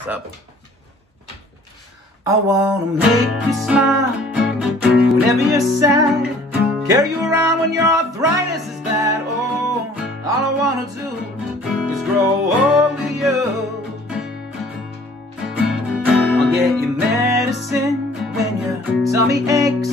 What's up? I wanna make you smile whenever you're sad. Carry you around when your arthritis is bad. Oh, all I wanna do is grow with you. I'll get you medicine when your tummy aches.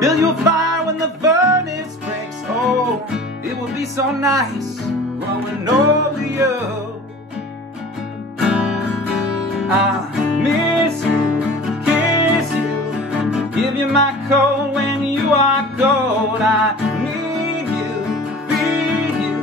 Build you a fire when the furnace breaks. Oh, it would be so nice growing old I miss you, kiss you, give you my coat when you are cold. I need you, feed you,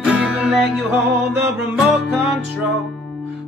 even let you hold the remote control.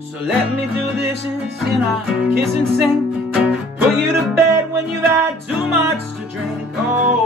So let me do dishes in our kitchen sink. Put you to bed when you've had too much to drink. Oh,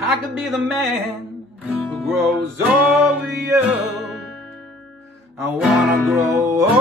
I could be the man who grows over you. I wanna grow.